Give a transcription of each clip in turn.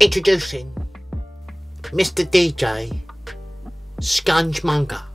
Introducing Mr. DJ Scungemunger.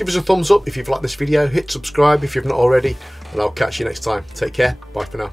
Give us a thumbs up if you've liked this video, hit subscribe if you've not already, and I'll catch you next time. Take care, bye for now.